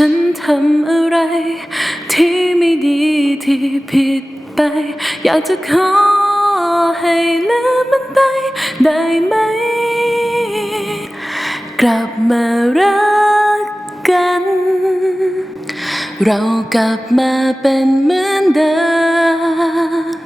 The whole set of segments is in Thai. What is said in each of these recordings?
ฉันทำอะไร ที่ไม่ดีที่ผิดไป อยากจะขอให้ลืมมันไปได้ไหม กลับมารักกัน เรากลับมาเป็นเหมือนเดิม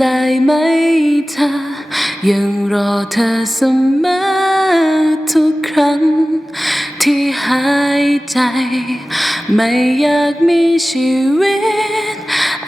ได้ไหมเธอ ยังรอเธอเสมอทุกครั้ง ที่หายใจ ไม่อยากมีชีวิต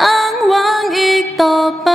อ้างว้างอีกต่อไป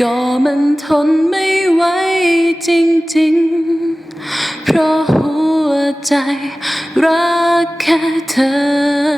ก็มันทนไม่ไหวจริงๆ เพราะหัวใจรักแค่เธอ